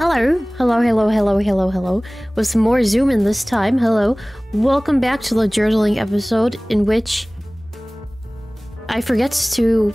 Hello, hello, hello, hello, hello, hello. With some more zoom in this time. Hello. Welcome back to the journaling episode in which I forget to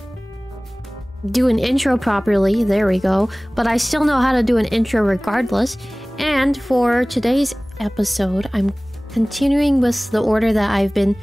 do an intro properly. There we go. But I still know how to do an intro regardless. And for today's episode, I'm continuing with the order that I've been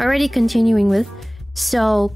already continuing with. So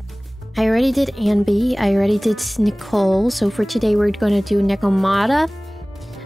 I already did Anby, I already did Nicole. So for today, we're going to do Nekomata.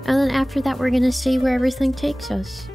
And then after that, we're to see where everything takes us.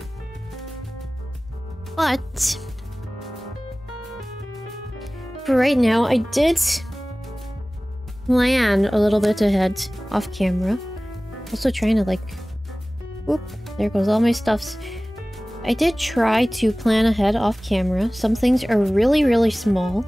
But for right now, I did plan a little bit ahead off camera. Also trying to like, whoop, there goes all my stuffs. I did try to plan ahead off camera. Some things are really, really small.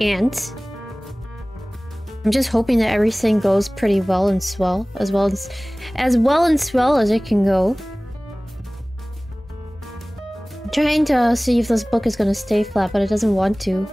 And I'm just hoping that everything goes pretty well and swell, as well as as well and swell as it can go. I'm trying to see if this book is gonna stay flat, but it doesn't want to.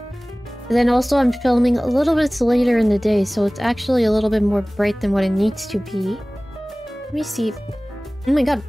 And then also I'm filming a little bit later in the day, so it's actually a little bit more bright than what it needs to be. Let me see. Oh my god,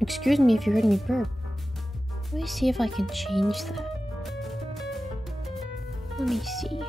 Excuse me if you heard me burp. Let me see if I can change that. Let me see.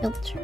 Filter.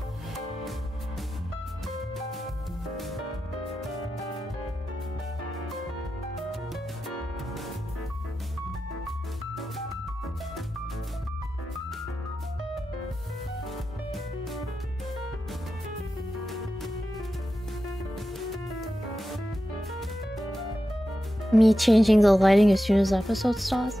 me changing the lighting as soon as the episode starts.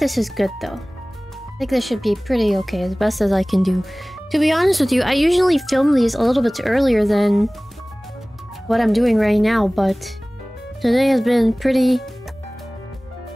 This is good though. I think this should be pretty okay, as best as I can do. To be honest with you, I usually film these a little bit earlier than what I'm doing right now, but today has been pretty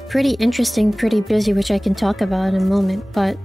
pretty interesting, pretty busy, which I can talk about in a moment, but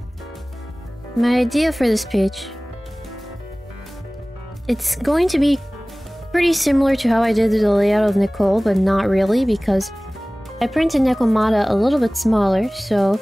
my idea for this page it's going to be Pretty similar to how I did the layout of Nicole, but not really because I printed Nekomata a little bit smaller, so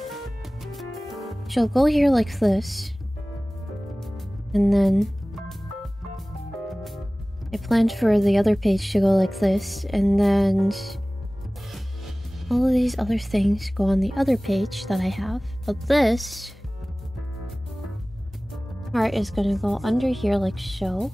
she'll go here like this. And then I planned for the other page to go like this, and then all of these other things go on the other page that I have. But this part is gonna go under here like so.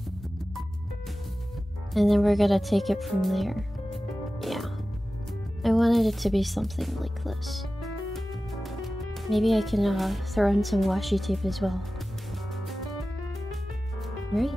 And then we're gonna take it from there. Yeah. I wanted it to be something like this. Maybe I can uh, throw in some washi tape as well. Right?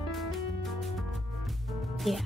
Yeah.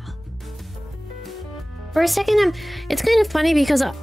For a second, I'm. It's kind of funny because uh,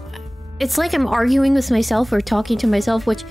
it's like I'm arguing with myself or talking to myself, which,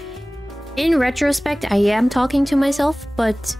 in retrospect, I am talking to myself, but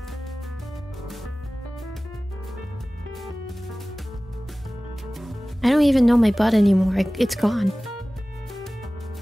even know my butt anymore. It's gone.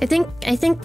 I think I think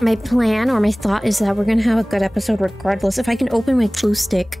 my plan or my thought is that we're gonna have a good episode regardless. If I can open my glue stick.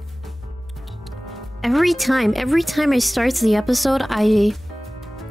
Every time, every time I start the episode, I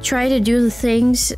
try to do the things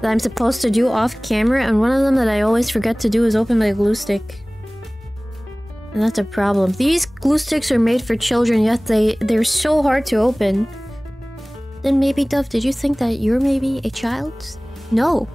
that I'm supposed to do off camera, and one of them that I always forget to do is open my glue stick. And that's a problem. These glue sticks are made for children, yet they, they're so hard to open. Then maybe, Dove, did you think that you're maybe a child? No.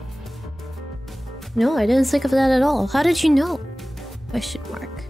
No, I didn't think of that at all. How did you know? Question mark.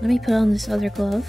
Let me put on this other glove.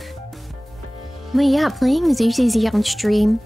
But yeah, playing ZZZ on stream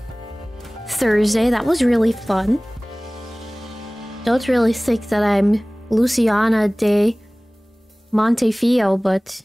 Thursday, that was really fun. Don't really think that I'm Luciana de Montefiore, but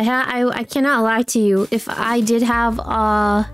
I, I, I cannot lie to you. If I did have uh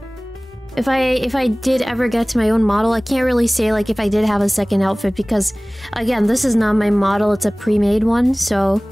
if I if I did ever get to my own model, I can't really say like if I did have a second outfit because again, this is not my model, it's a pre-made one, so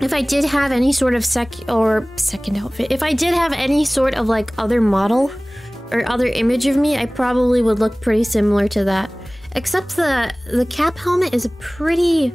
if I did have any sort of sec or second outfit, if I did have any sort of like other model or other image of me, I probably would look pretty similar to that. Except the the cap helmet is a pretty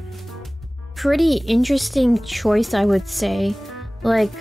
pretty interesting choice, I would say. Like,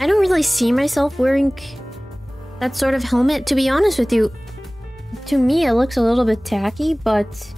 I don't really see myself wearing that sort of helmet. To be honest with you, to me it looks a little bit tacky, but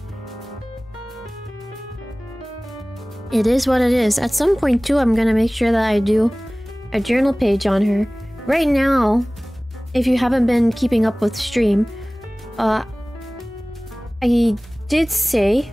it is what it is. At some point too, I'm gonna make sure that I do a journal page on her. Right now, if you haven't been keeping up with stream, uh, I did say,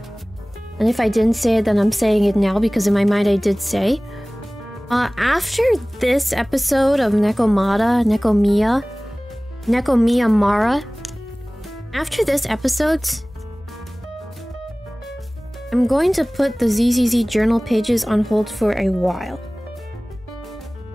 and if I didn't say it, then I'm saying it now because in my mind I did say, uh, after this episode of Nekomata, Nekomiya, Nekomiya Mara, after this episode, I'm going to put the ZZZ journal pages on hold for a while.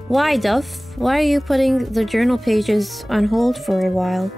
Why, Dove? Why are you putting the journal pages on hold for a while?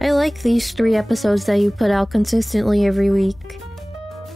I like these three episodes that you put out consistently every week.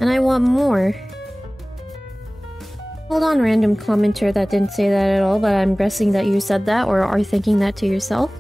And I want more. Hold on, random commenter that didn't say that at all, but I'm guessing that you said that or are thinking that to yourself.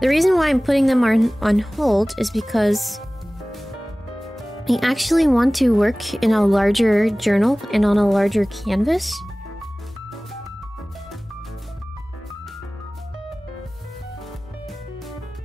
The reason why I'm putting them on, on hold is because I actually want to work in a larger journal and on a larger canvas.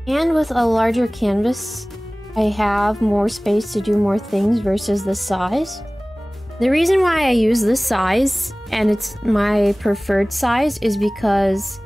And with a larger canvas, I have more space to do more things versus the size. The reason why I use this size, and it's my preferred size, is because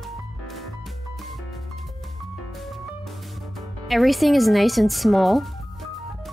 everything is nice and small.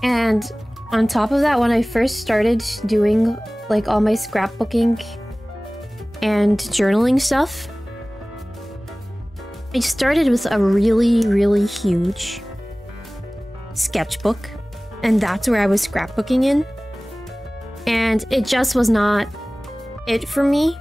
And on top of that, when I first started doing like all my scrapbooking and journaling stuff, I started with a really, really huge sketchbook, and that's where I was scrapbooking in. And it just was not it for me.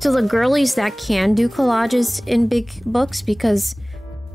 So the girlies that can do collages in big books, because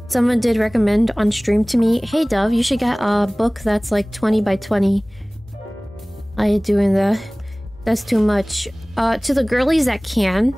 someone did recommend on stream to me, hey Dove, you should get a book that's like 20 by 20. I doing that. That's too much. Uh, to the girlies that can,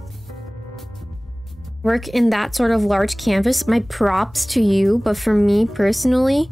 work in that sort of large canvas, my props to you, but for me personally,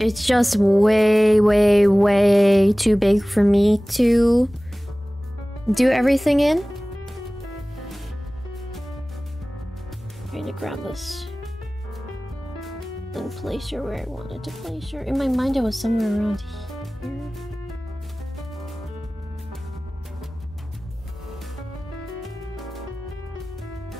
it's just way, way, way too big for me to do everything in. trying to grab this and place her where I wanted to place her. In my mind, it was somewhere around here.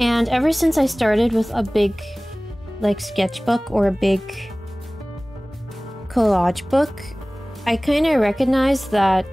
And ever since I started with a big, like, sketchbook or a big collage book, I kind of recognized that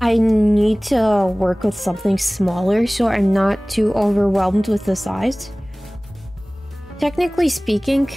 I need to work with something smaller so I'm not too overwhelmed with the size. Technically speaking,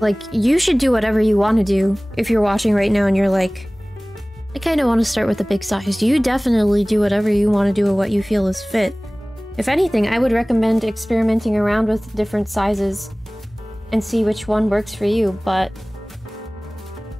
like, you should do whatever you want to do if you're watching right now and you're like, I kind of want to start with a big size. You definitely do whatever you want to do or what you feel is fit. If anything, I would recommend experimenting around with different sizes and see which one works for you, but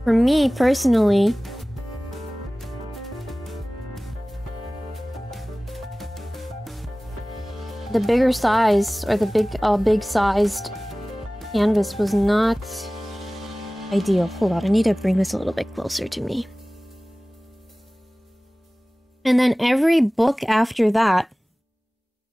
for me personally, the bigger size or the big uh, big sized canvas was not ideal. Hold on, I need to bring this a little bit closer to me. And then every book after that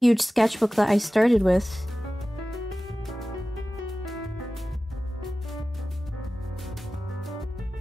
huge sketchbook that I started with.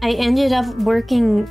I ended up working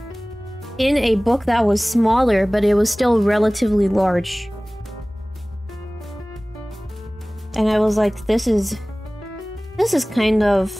in a book that was smaller, but it was still relatively large. And I was like, this is... This is kind of...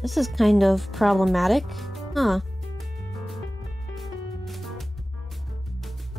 This is kind of problematic. Huh.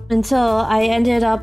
Until I ended up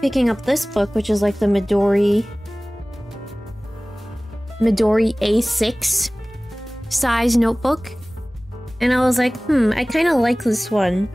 picking up this book, which is like the Midori... Midori A6 size notebook. And I was like, hmm, I kind of like this one.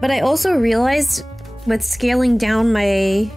But I also realized with scaling down my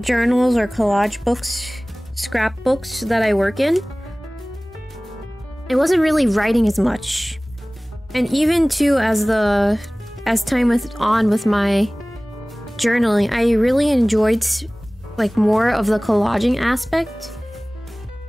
journals or collage books, scrapbooks that I work in, it wasn't really writing as much. And even too as the as time went on with my journaling, I really enjoyed like more of the collaging aspect,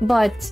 but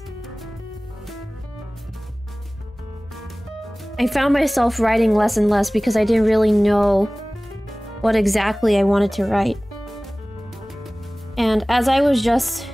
I found myself writing less and less because I didn't really know what exactly I wanted to write. And as I was just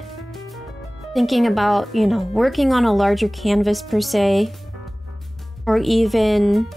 thinking about, you know, working on a larger canvas per se, or even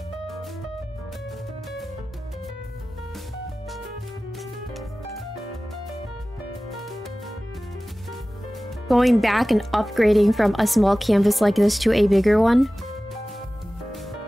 going back and upgrading from a small canvas like this to a bigger one.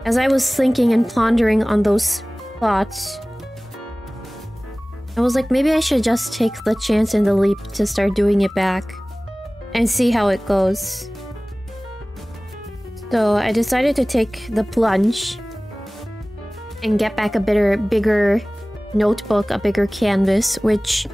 As I was thinking and pondering on those thoughts, I was like, maybe I should just take the chance and the leap to start doing it back and see how it goes. So I decided to take the plunge and get back a better, bigger notebook, a bigger canvas, which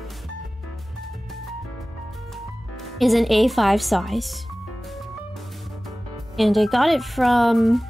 is an A5 size. And I got it from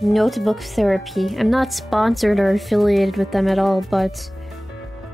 Notebook Therapy. I'm not sponsored or affiliated with them at all, but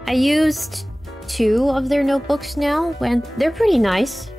I used two of their notebooks now, and they're pretty nice.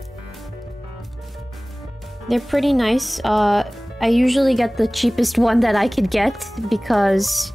They're pretty nice. Uh, I usually get the cheapest one that I could get because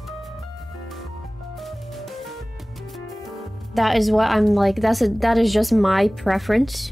that is what I'm like. That's a, that is just my preference.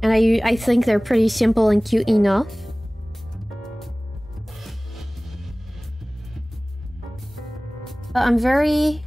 And I, I think they're pretty simple and cute enough. But I'm very...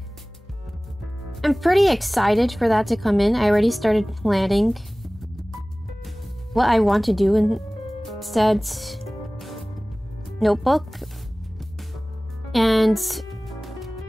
I'm pretty excited for that to come in. I already started planning what I want to do in said notebook. And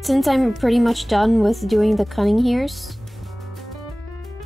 since I'm pretty much done with doing the Cunning Hares,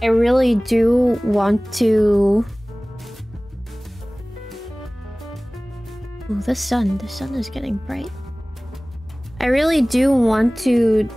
I really do want to... Oh, the sun. The sun is getting bright. I really do want to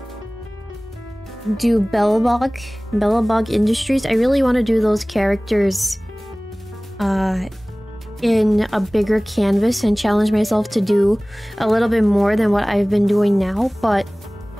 do Belobog, Belobog Industries. I really want to do those characters uh, in a bigger canvas and challenge myself to do a little bit more than what I've been doing now, but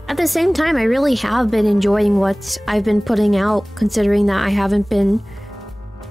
at the same time, I really have been enjoying what I've been putting out, considering that I haven't been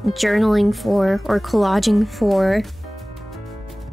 journaling for or collaging for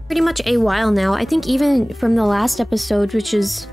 pretty much a while now. I think even from the last episode, which is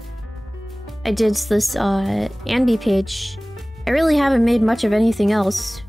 I did this uh, Anby page, I really haven't made much of anything else.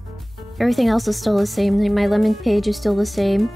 Everything else is still the same. My lemon page is still the same.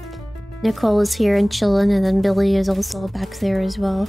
Nicole is here and chilling, and then Billy is also back there as well.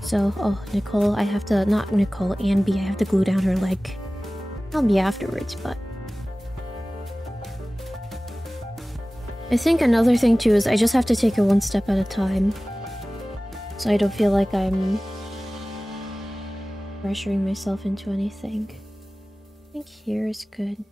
So, oh, Nicole, I have to, not Nicole, Anby, I have to glue down her leg. I'll be afterwards, but... I think another thing too is I just have to take it one step at a time. So I don't feel like I'm pressuring myself into anything. I think here is good.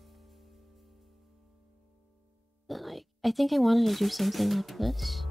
Like, I think I wanted to do something like this.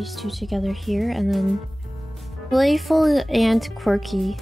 These two together here, and then playful and quirky.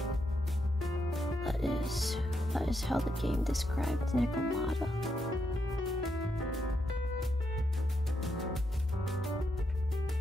That is that is how the game described Nekomata.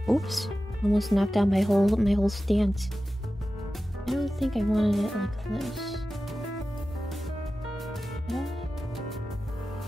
Oops, almost knocked down my whole my whole stance. I don't think I wanted it like this.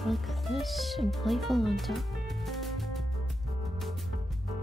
Like this and playful on top.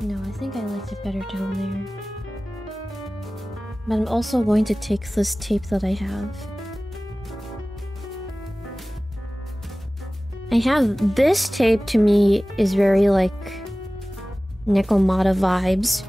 No, I think I liked it better down there. But I'm also going to take this tape that I have. I have this tape to me is very like Nekomata vibes.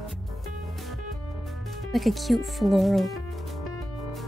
Like a cute floral.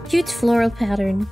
Cute floral pattern.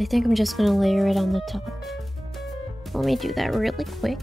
I think I'm just gonna layer it on the top. Let me do that really quick.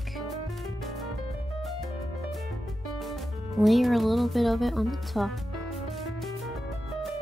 Layer a little bit of it on the top.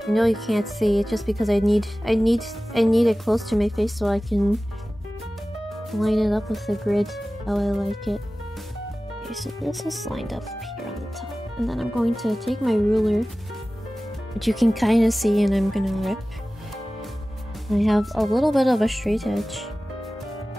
I know you can't see it just because I need I need I need it close to my face so I can line it up with the grid how I like it. Okay, so this is lined up here on the top. And then I'm going to take my ruler, which you can kind of see and I'm gonna rip. I have a little bit of a straight edge.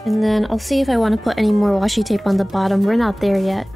And then I'll see if I want to put any more washi tape on the bottom. We're not there yet.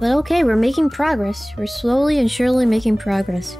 But okay, we're making progress. We're slowly and surely making progress.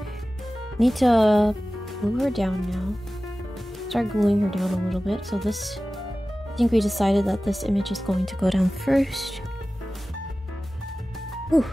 Need to move her down now. Start gluing her down a little bit. So this... I think we decided that this image is going to go down first. Whew.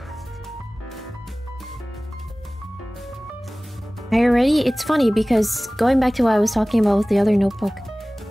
I already... It's funny because going back to what I was talking about with the other notebook,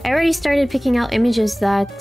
I already started picking out images that...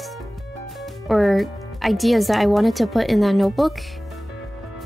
or ideas that I wanted to put in that notebook.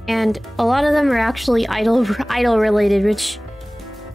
And a lot of them are actually idol idol related, which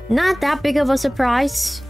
not that big of a surprise.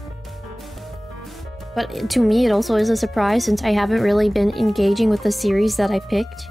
But to me, it also is a surprise since I haven't really been engaging with the series that I picked,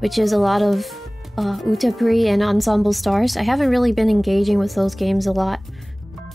which is a lot of uh, Utapri and Ensemble Stars. I haven't really been engaging with those games a lot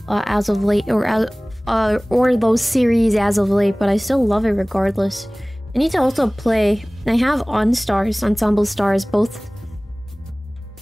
uh, as of late, or uh, or those series as of late, but I still love it regardless. I need to also play. I have Enstars, Ensemble Stars, both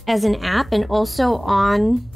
as an app and also on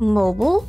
mobile.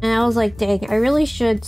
And I was like, dang, I really should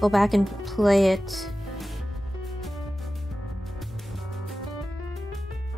go back and play it.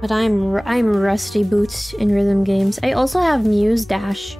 But I'm I'm rusty boots in rhythm games. I also have Muse Dash.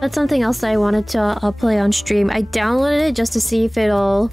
That's something else that I wanted to uh, play on stream. I downloaded it just to see if it'll...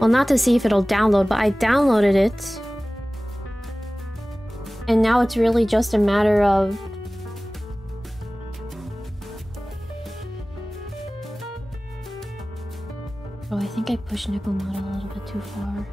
Well, not to see if it'll download, but I downloaded it. And now it's really just a matter of Oh, I think I pushed Nekomata a little bit too far.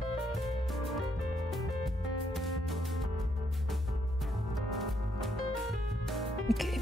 Okay.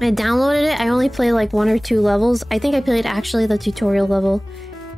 I downloaded it. I only played like one or two levels. I think I played actually the tutorial level.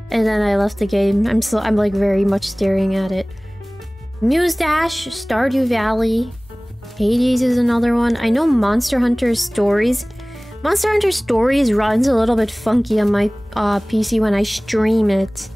And then I left the game. I'm still I'm like very much staring at it. Muse Dash, Stardew Valley, Hades is another one. I know Monster Hunter Stories Monster Hunter Stories runs a little bit funky on my uh, PC when I stream it,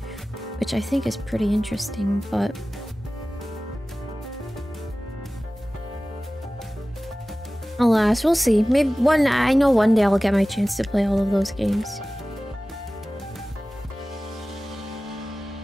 which I think is pretty interesting, but... Alas, we'll see. Maybe one- I know one day I'll get my chance to play all of those games.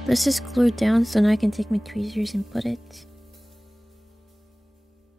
This is glued down so now I can take my tweezers and put it.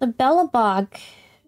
The Belobog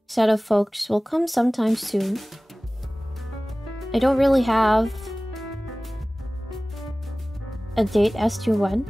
set of folks will come sometime soon. I don't really have a date as to when.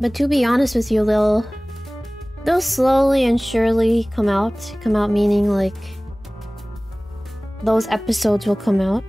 But to be honest with you, they'll they'll slowly and surely come out. Come out meaning like those episodes will come out.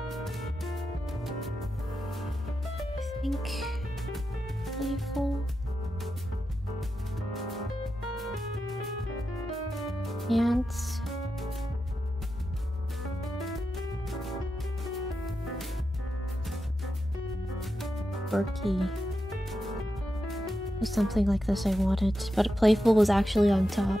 Like this I wanted, but a Playful was actually on top.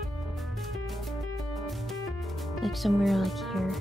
Like somewhere like here.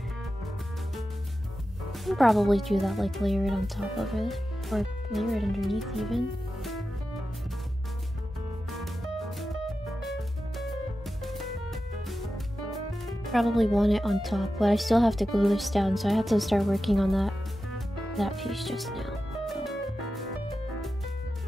I can probably do that, like layer it on top of it, or layer it underneath even. Probably want it on top, but I still have to glue this down, so I have to start working on that that piece just now.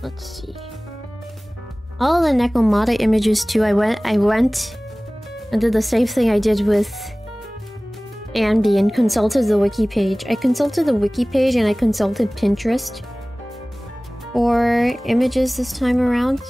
Let's see all the Nekomata images too, I went I went and did the same thing I did with Anby and consulted the wiki page. I consulted the wiki page and I consulted Pinterest for images this time around.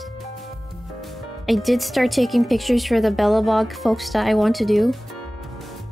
I did start taking pictures for the Belobog folks that I want to do.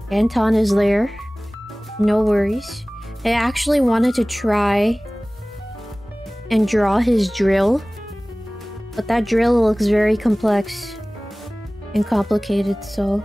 Anton is there. No worries. I actually wanted to try and draw his drill but that drill looks very complex and complicated, so...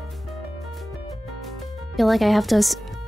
I feel like I have to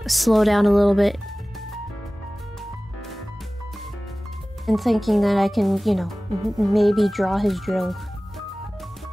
slow down a little bit. And thinking that I can, you know, maybe draw his drill.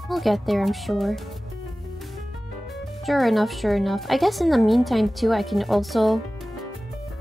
We'll get there, I'm sure. Sure enough, sure enough. I guess in the meantime, too, I can also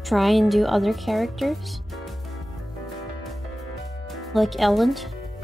try and do other characters. Like Ellen.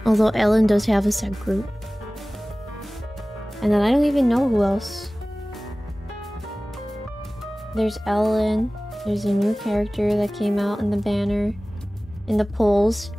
Although Ellen does have a set group. And then I don't even know who else. There's Ellen. There's a new character that came out in the banner. In the polls.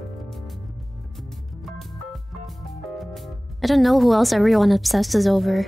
I don't know who else everyone obsesses over.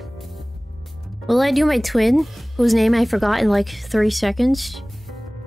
Will I do my twin, whose name I forgot in like three seconds?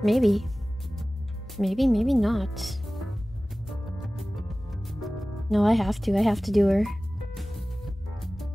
Maybe. Maybe, maybe not. No, I have to. I have to do her.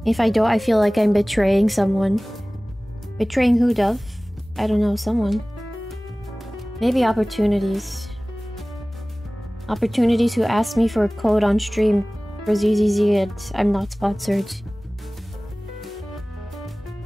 If I don't, I feel like I'm betraying someone. Betraying who, Dove? I don't know, someone. Maybe opportunities. Opportunities who ask me for a code on stream for ZZZ and I'm not sponsored.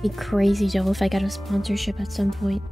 Be crazy though if I got a sponsorship at some point.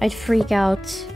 I'd freak out.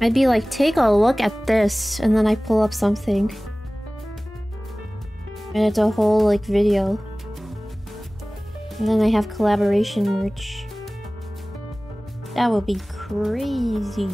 I'd be like, take a look at this, and then I pull up something. And it's a whole, like, video. And then I have collaboration merch. That would be crazy.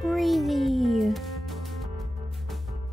Crazy.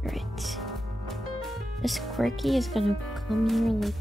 Right. This quirky is gonna come here like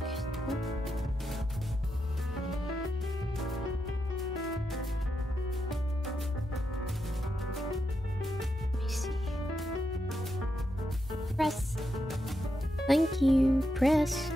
Thank you. Press.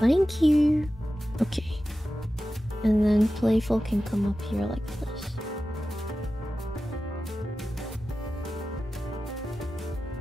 Thank you. Okay. And then playful can come up here like this.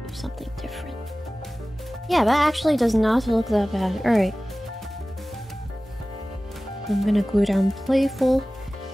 Do something different. Yeah, that actually does not look that bad. Alright. I'm gonna glue down playful.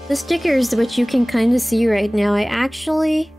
The stickers, which you can kind of see right now, I actually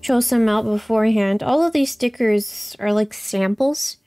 chose them out beforehand. All of these stickers are like samples.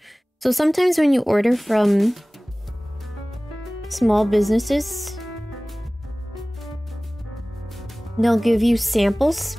So sometimes when you order from small businesses, they'll give you samples.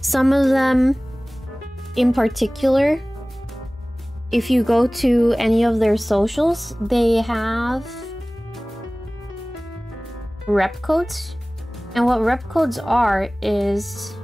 Some of them in particular, if you go to any of their socials, they have rep codes. And what rep codes are is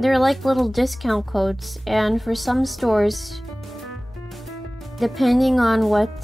they're like little discount codes. And for some stores, depending on what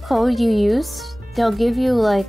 code you use, they'll give you like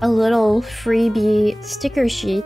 a little freebie sticker sheet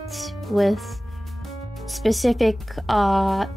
with specific, uh,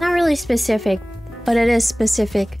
not really specific, but it is specific.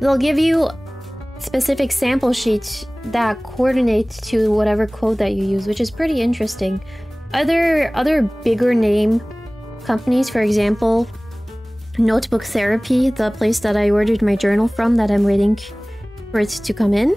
They'll give you specific sample sheets that coordinate to whatever code that you use, which is pretty interesting. Other other bigger name companies, for example, Notebook Therapy, the place that I ordered my journal from that I'm waiting for it to come in.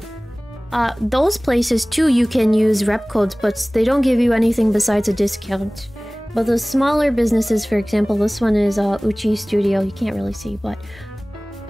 Uh, those places too, you can use rep codes, but they don't give you anything besides a discount. But the smaller businesses, for example, this one is uh, Uchi Studio. You can't really see, but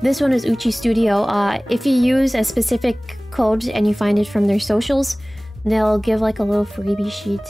this one is Uchi Studio. Uh, if you use a specific code and you find it from their socials, they'll give like a little freebie sheet.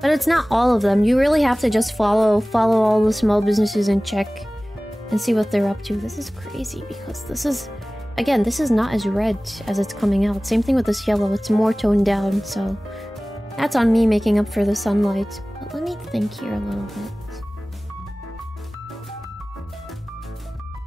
But it's not all of them. You really have to just follow follow all the small businesses and check and see what they're up to. This is crazy because this is again, this is not as red as it's coming out. Same thing with this yellow. It's more toned down, so that's on me making up for the sunlight. But let me think here a little bit.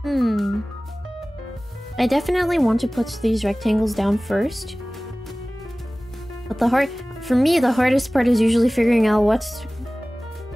Hmm. I definitely want to put these rectangles down first. But the hard... For me, the hardest part is usually figuring out what's...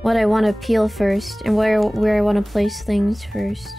What I want to peel first, and where, where I want to place things first.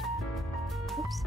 Oops.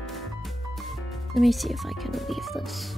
Let me see if I can weave this.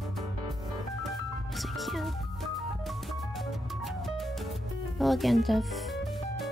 Yes, I can. Oh, again, Dove.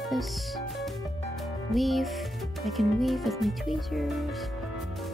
This. Weave. I can weave with my tweezers.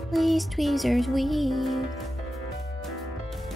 Please, tweezers, weave.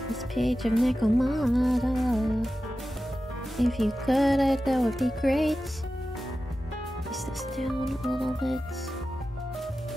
This page of Nekomata. If you could, that would be great. This down a little bit.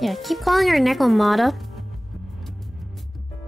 Yeah, keep calling her Nekomata.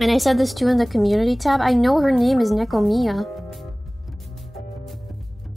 And I said this too in the community tab. I know her name is Nekomiya.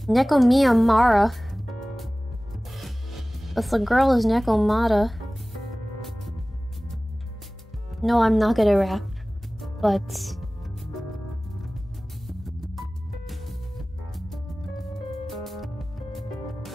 Nekomiya Mara. But the girl is Nekomata. No, I'm not gonna rap. But...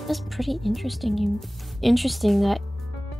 That's pretty interesting. Interesting that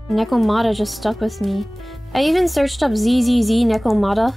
Nekomata just stuck with me. I even searched up ZZZ Nekomata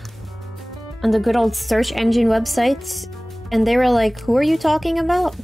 on the good old search engine websites, and they were like, who are you talking about?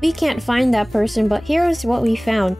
We can't find that person, but here's what we found.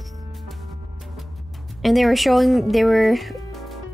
And they were showing, they were,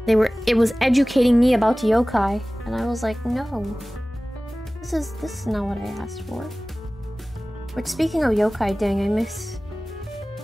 they were, it was educating me about yokai. And I was like, no. This is, this is not what I asked for. But speaking of yokai, dang, I miss...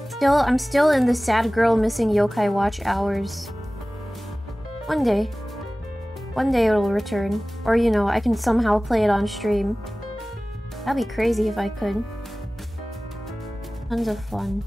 Still, I'm still in the sad girl missing yokai watch hours. One day. One day it'll return. Or, you know, I can somehow play it on stream. That'd be crazy if I could. Tons of fun.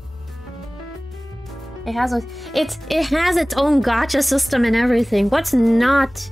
It has a it's it has its own gacha system and everything. What's not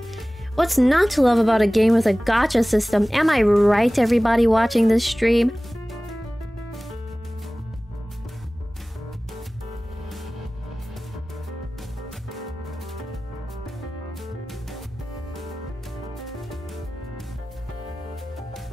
what's not to love about a game with a gacha system? Am I right everybody watching this stream?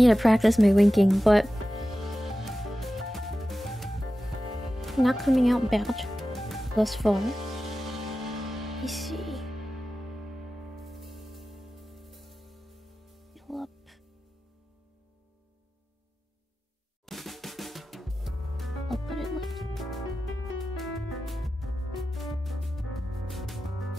Need to practice my winking, but not coming out bad thus far. Let me see. Up. I'll put it like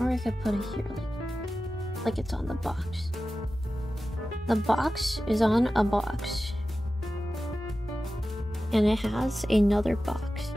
Or I could put it here like like it's on the box. The box is on a box. And it has another box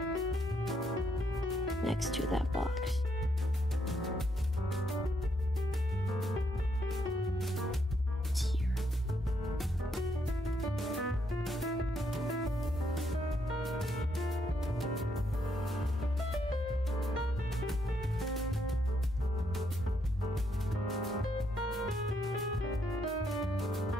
next to that box.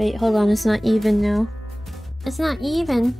Wait, hold on, it's not even now. It's not even.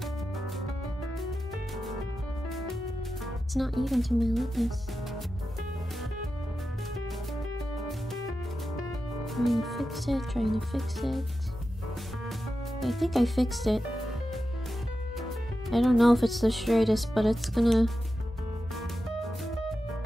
It's not even to my likeness. Trying to fix it, trying to fix it. I think I fixed it. I don't know if it's the straightest, but it's gonna...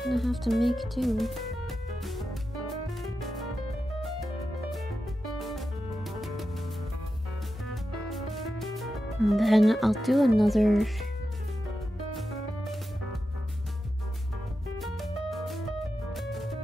Gonna have to make do. And I'll do another...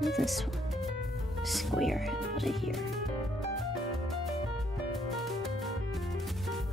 This one. Square put it here.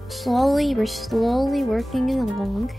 Slowly, we're slowly working it along.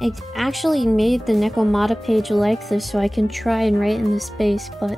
I actually made the Nekomata page like this so I can try and write in the space, but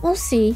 we'll see.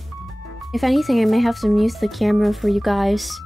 If anything, I may have to mute the camera for you guys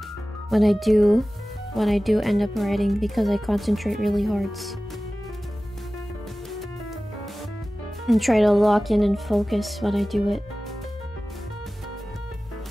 when I do when I do end up writing because I concentrate really hard. And try to lock in and focus when I do it.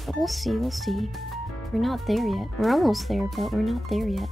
But we'll see, we'll see. We're not there yet. We're almost there, but we're not there yet.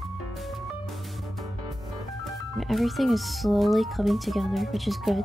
Everything is slowly coming together, which is good.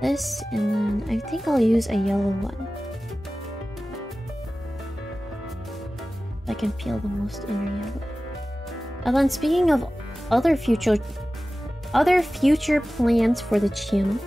This, and then I think I'll use a yellow one. Can feel the most inner yellow. And then speaking of other future other future plans for the channel.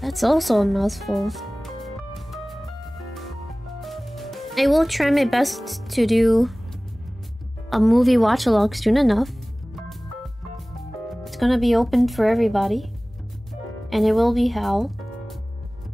That's also a mouthful. I will try my best to do a movie watch along soon enough. It's gonna be open for everybody. And it will be Hal.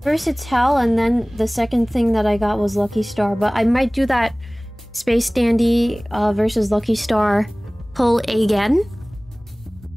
First it's Hal, and then the second thing that I got was Lucky Star. But I might do that Space Dandy uh, versus Lucky Star pull again.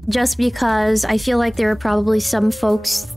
Just because I feel like there are probably some folks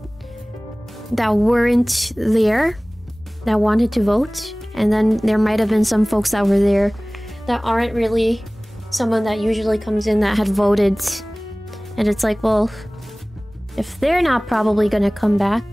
that weren't there that wanted to vote. And then there might have been some folks that were there that aren't really someone that usually comes in that had voted. And it's like, well, if they're not probably going to come back,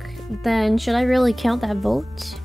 then should I really count that vote?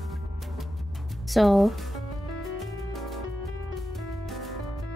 So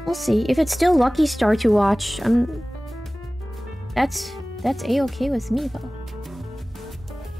We'll see. If it's still Lucky Star to watch, um, that's that's a-okay with me though.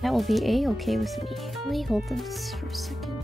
That will be a-okay with me. Let me hold this for a second.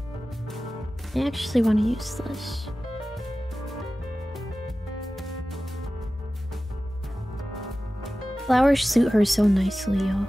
I actually want to use this. Flowers suit her so nicely, yo.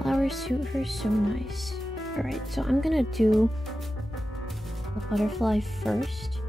Flowers suit her so nice. Alright, so I'm gonna do butterfly first.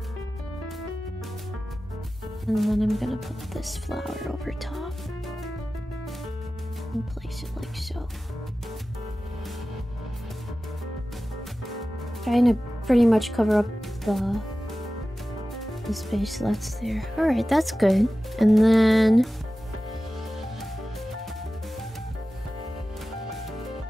And then I'm gonna put this flower over top. And place it like so. Trying to pretty much cover up the, the space that's there. Alright, that's good. And then...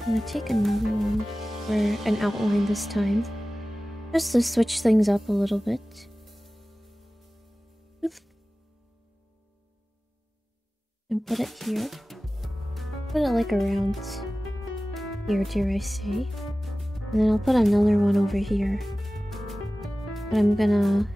I'm gonna take another one for an outline this time. Just to switch things up a little bit. And put it here. Put it like around here, dare I say. And then I'll put another one over here. But I'm gonna...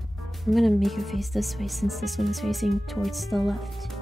I'm gonna make it face this way since this one is facing towards the left.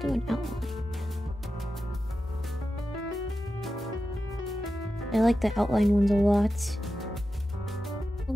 Do an outline. I like the outline ones a lot.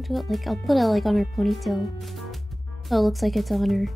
It like, I'll put it like on her ponytail. So it looks like it's on her.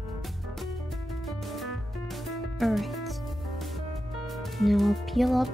Alright. Now I'll peel up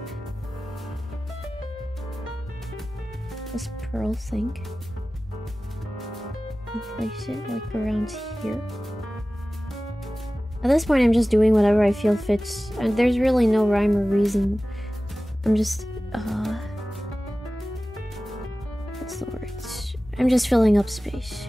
this pearl thing. And place it like around here. At this point I'm just doing whatever I feel fits. And there's really no rhyme or reason. I'm just, uh... I'm just filling up space.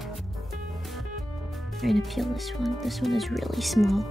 Trying to peel this one. This one is really small.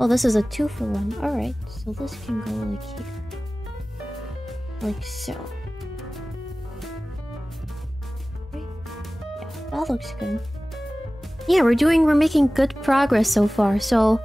Oh, this is a two for one. Alright, so this can go like here. Like so. Right? Yeah, that looks good. Yeah, we're doing, we're making good progress so far, so...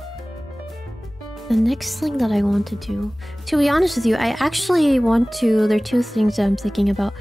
The next thing that I want to do... To be honest with you, I actually want to... There are two things that I'm thinking about.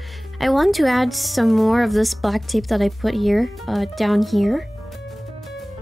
I want to add some more of this black tape that I put here, uh, down here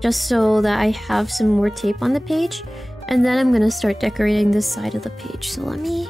just so that I have some more tape on the page. And then I'm gonna start decorating this side of the page. So let me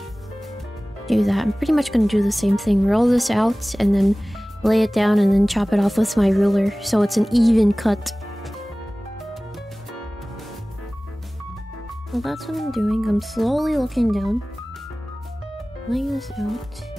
do that. I'm pretty much gonna do the same thing. Roll this out and then lay it down and then chop it off with my ruler so it's an even cut. Well, that's what I'm doing. I'm slowly looking down, laying this out.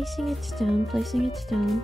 Placing it down, placing it down.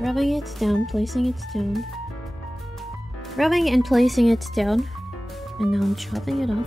Rubbing it down, placing it down. Rubbing and placing it down. And now I'm chopping it off.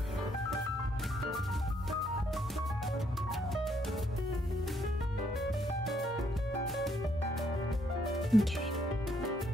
Okay.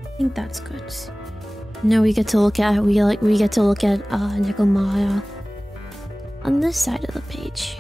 I think that's good. Now we get to look at we like we get to look at uh Nekomata on this side of the page.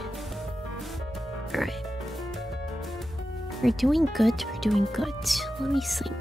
Alright. We're doing good, we're doing good. Let me think.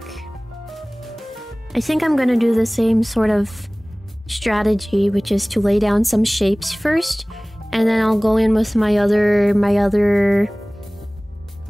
I think I'm gonna do the same sort of strategy, which is to lay down some shapes first, and then I'll go in with my other my other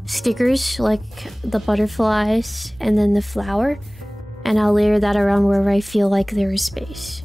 stickers, like the butterflies and then the flower, and I'll layer that around wherever I feel like there is space.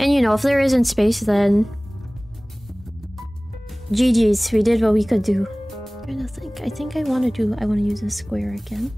And you know, if there isn't space, then GG's, we did what we could do trying to think. I think I want to do. I want to use a square again.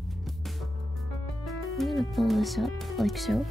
I'm gonna pull this up like so.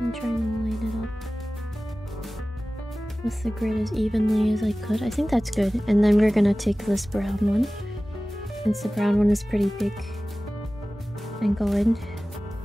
I'm trying to line it up with the grid as evenly as I could. I think that's good. And then we're gonna take this brown one. Since the brown one is pretty big. And go in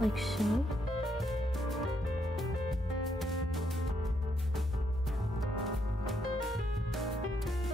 like so.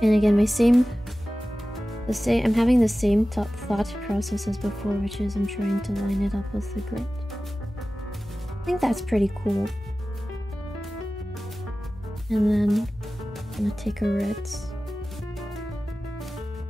And again, my same... The same, I'm having the same th thought process as before, which is I'm trying to line it up with the grid. I think that's pretty cool. And then I'm gonna take a red.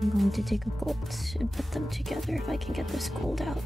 I'm going to take a gold and put them together if I can get this gold out.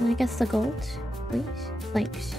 And I guess the gold, please? Thanks.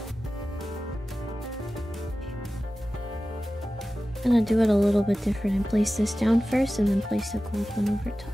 I'm gonna do it a little bit different and place this down first and then place the gold one over top.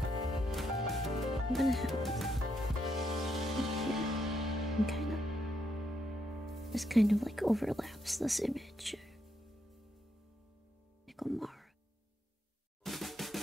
I'm gonna have here and kind of this kind of like overlaps this image.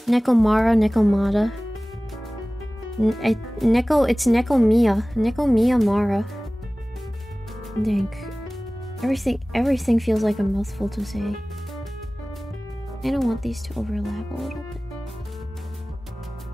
Nekomara, Nekomata. N Neko, it's Nekomiya. Nekomiya Mara. I think everything, everything feels like a mouthful to say. I don't want these to overlap a little bit.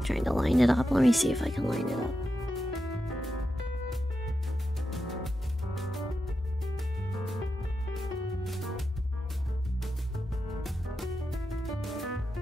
trying to line it up. Let me see if I can line it up.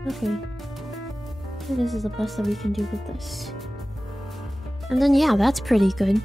Okay. This is the best that we can do with this. And then yeah, that's pretty good.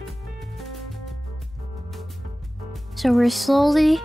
So we're slowly...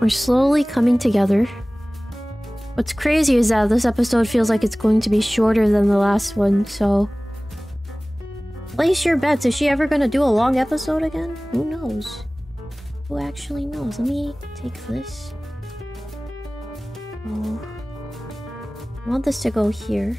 We're slowly coming together. What's crazy is that this episode feels like it's going to be shorter than the last one, so... Place your bets. Is she ever gonna do a long episode again? Who knows? Who actually knows? Let me take this. Oh. I want this to go here.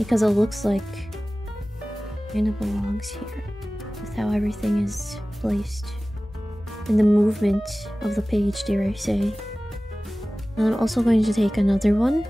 Because it looks like... Kind of belongs here. With how everything is placed. And the movement of the page, dare I say. And I'm also going to take another one.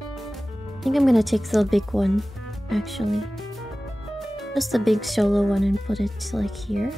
I think I'm gonna take the big one, actually. Just the big solo one and put it like here.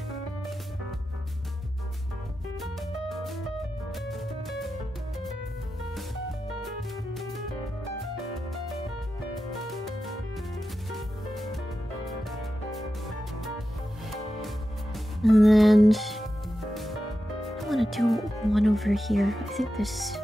Over here. I think this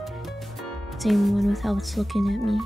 same one with how it's looking at me.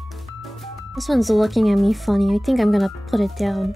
This one's looking at me funny. I think I'm gonna put it down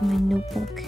in my notebook.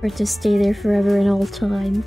For it to stay there forever and all time.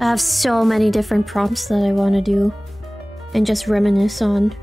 I have so many different prompts that I want to do. And just reminisce on.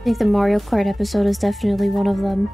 I think the Mario Kart episode is definitely one of them.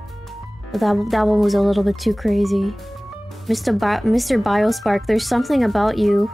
But that, that one was a little bit too crazy. Mr. Bi Mr. Biospark, there's something about you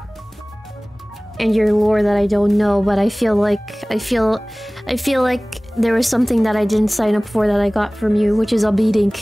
and your lore that I don't know, but I feel like I feel I feel like there was something that I didn't sign up for that I got from you, which is a beating.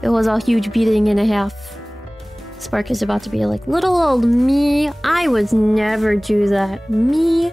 It was a huge beating and a half. Spark is about to be like, little old me, I would never do that. Me.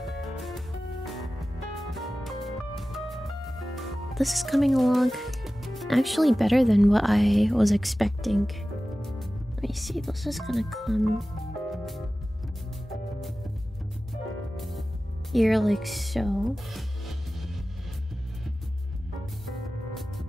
This is coming along actually better than what I was expecting. Let me see, this is gonna come here like so.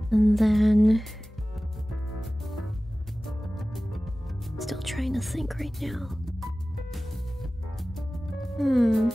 And then... Still trying to think right now. Hmm.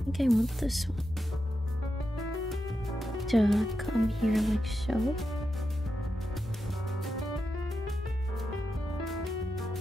I think I want this one to come here like so.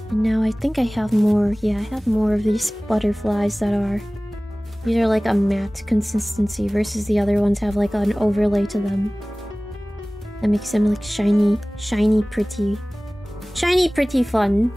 And now I think I have more, yeah, I have more of these butterflies that are... These are like a matte consistency versus the other ones have like an overlay to them. That makes them like shiny, shiny pretty. Shiny pretty fun.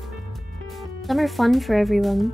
Some are fun for everyone.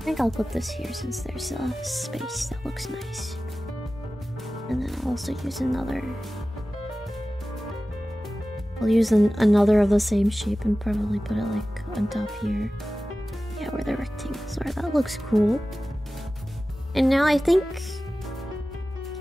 I think I'll put this here since there's a space that looks nice. And then I'll also use another I'll use an another of the same shape and probably put it like on top here. Yeah, where the rectangles are. That looks cool. And now I think...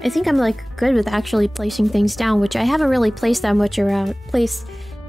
I think I'm like good with actually placing things down, which I haven't really placed that much around. Place,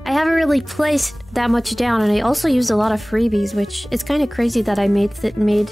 I haven't really placed that much down, and I also used a lot of freebies, which it's kind of crazy that I made that made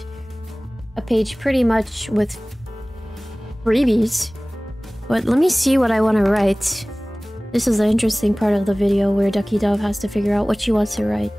a page pretty much with freebies. But let me see what I want to write. This is the interesting part of the video where Duckie Dove has to figure out what she wants to write.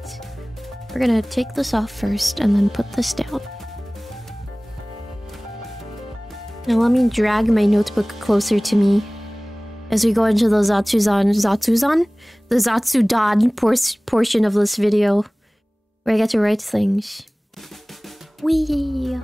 We're gonna take this off first and then put this down. Now let me drag my notebook closer to me as we go into the Zatsuzan, Zatsuzan? The Zatsudan por portion of this video where I get to write things. Wee.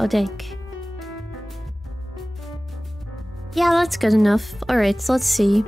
Oh, dank. Yeah, that's good enough. Alright, so let's see.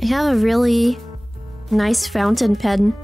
I have a really nice fountain pen.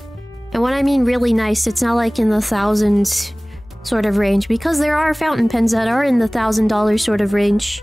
And when I mean really nice, it's not like in the thousands sort of range because there are fountain pens that are in the thousand dollar sort of range.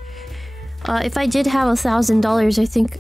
Uh, if I did have a thousand dollars, I think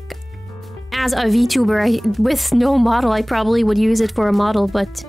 as a VTuber I, with no model, I probably would use it for a model, but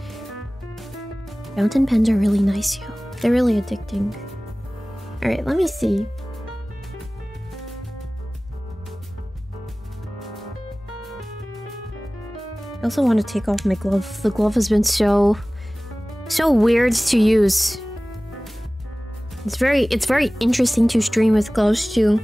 fountain pens are really nice, yo. They're really addicting. Alright, let me see. I also want to take off my glove. The glove has been so... so weird to use. It's very, it's very interesting to stream with gloves too.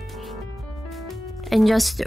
And just...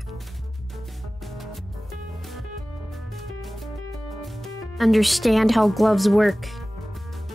understand how gloves work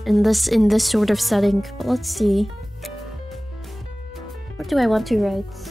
in this in this sort of setting. But let's see. What do I want to write?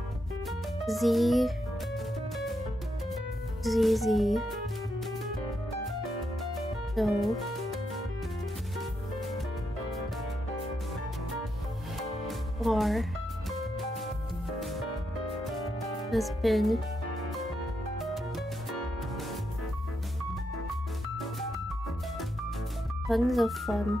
Fun.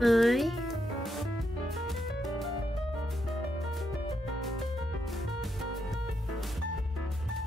I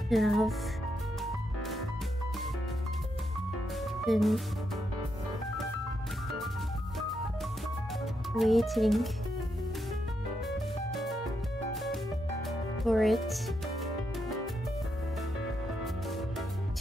have been waiting for it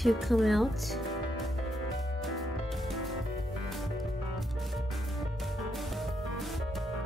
to come out.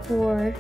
For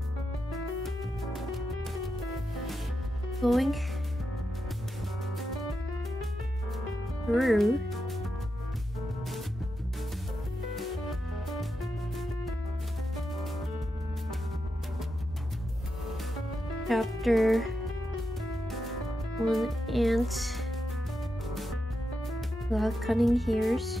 hares.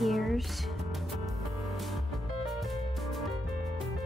Hares.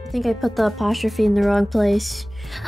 I think I put the apostrophe in the wrong place.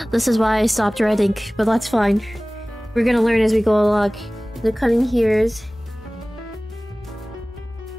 This is why I stopped writing, but that's fine. We're gonna learn as we go along. The Cunning Hares.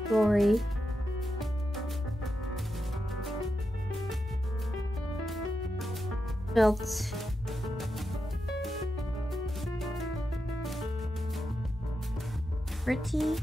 Gory. Felt. Pretty.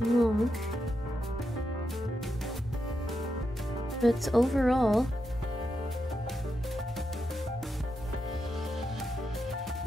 Long. Hmm. But overall,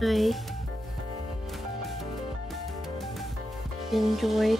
I enjoyed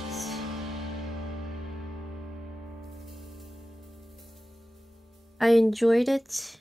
I enjoyed it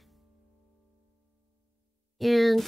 and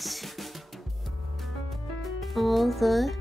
all the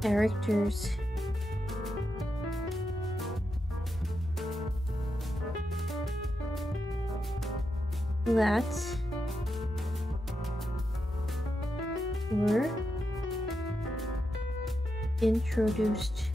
characters. That were introduced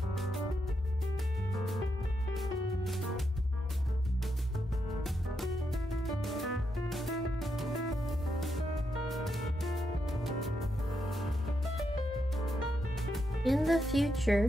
Sure.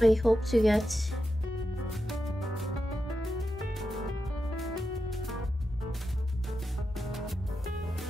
I hope to get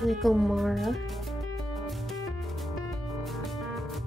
Nekomara.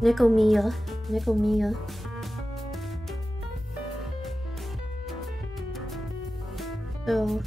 Nekomiya. Nekomiya. So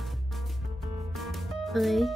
I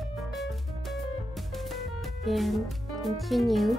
can continue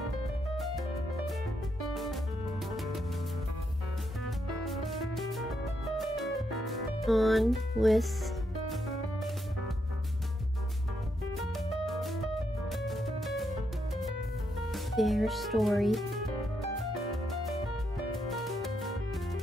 on with their story.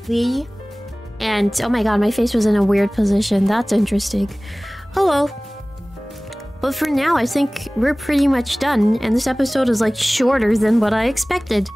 The and oh my god, my face was in a weird position. That's interesting. Oh, Hello. But for now, I think we're pretty much done, and this episode is like shorter than what I expected.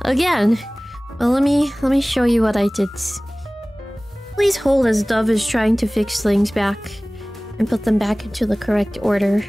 Again, well, let me let me show you what I did. Please hold as Dove is trying to fix things back and put them back into the correct order.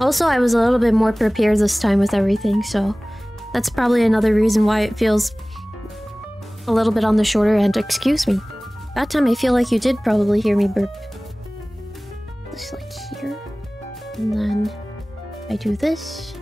Also, I was a little bit more prepared this time with everything, so that's probably another reason why it feels a little bit on the shorter end. Excuse me. That time I feel like you did probably hear me burp. Just like here. And then I do this.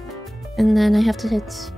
And then I have to hit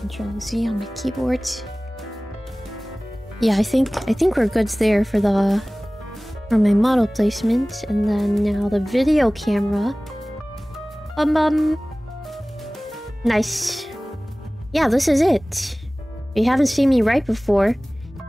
Control Z on my keyboard. Yeah, I think I think we're good there for the for my model placement. And then now the video camera. Um um Nice. Yeah, this is it. If you haven't seen me write before,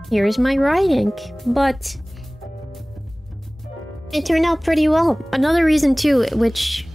here's my writing. But it turned out pretty well. Another reason too, which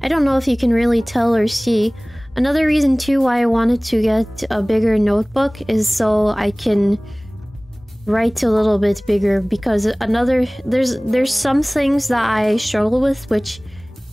I don't know if you can really tell or see, another reason too why I wanted to get a bigger notebook is so I can write a little bit bigger because another there's there's some things that I struggle with which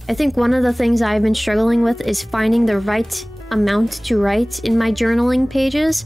I think one of the things I've been struggling with is finding the right amount to write in my journaling pages.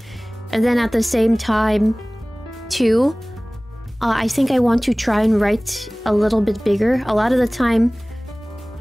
And then at the same time, too, uh, I think I want to try and write a little bit bigger. A lot of the time,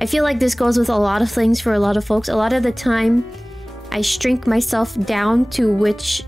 I feel like this goes with a lot of things for a lot of folks. A lot of the time, I shrink myself down to which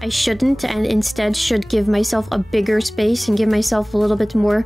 I shouldn't and instead should give myself a bigger space and give myself a little bit more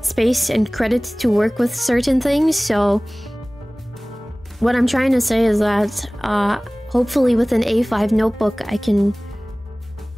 space and credit to work with certain things. So what I'm trying to say is that uh, hopefully with an A5 notebook, I can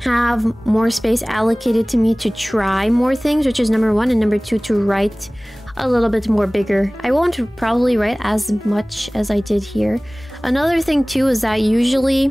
have more space allocated to me to try more things, which is number one, and number two, to write a little bit more bigger. I won't probably write as much as I did here. Another thing too is that usually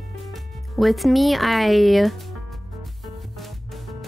with me, I...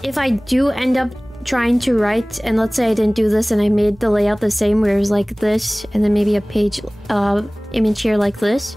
If I do end up trying to write, and let's say I didn't do this and I made the layout the same, where it was like this, and then maybe a page uh, image here like this.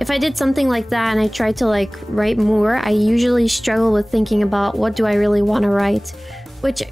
If I did something like that and I tried to like write more, I usually struggle with thinking about what do I really want to write, which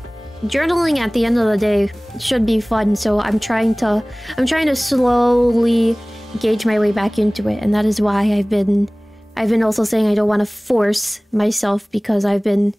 journaling at the end of the day should be fun. So I'm trying to, I'm trying to slowly gauge my way back into it, and that is why I've been, I've been also saying I don't want to force myself because I've been,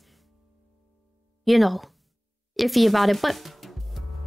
you know, iffy about it. But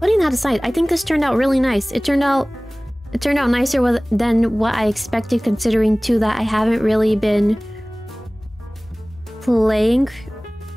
putting that aside, I think this turned out really nice. It turned out it turned out nicer than what I expected considering too that I haven't really been playing.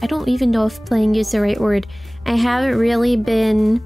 I don't even know if playing is the right word. I haven't really been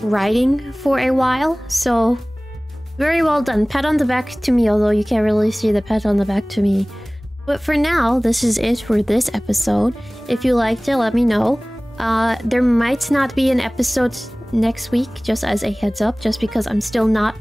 writing for a while, so very well done. Pat on the back to me, although you can't really see the pat on the back to me. But for now, this is it for this episode. If you liked it, let me know. Uh, there might not be an episode next week, just as a heads up, just because I'm still not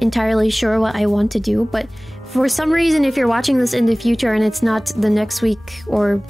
entirely sure what I want to do. But for some reason, if you're watching this in the future and it's not the next week or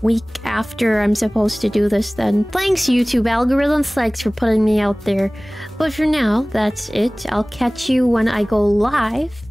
week after I'm supposed to do this, then thanks YouTube algorithm, thanks for putting me out there. But for now, that's it. I'll catch you when I go live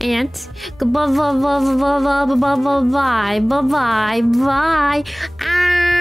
Ant. Bye bye bye bye bye bye bye bye. Ah.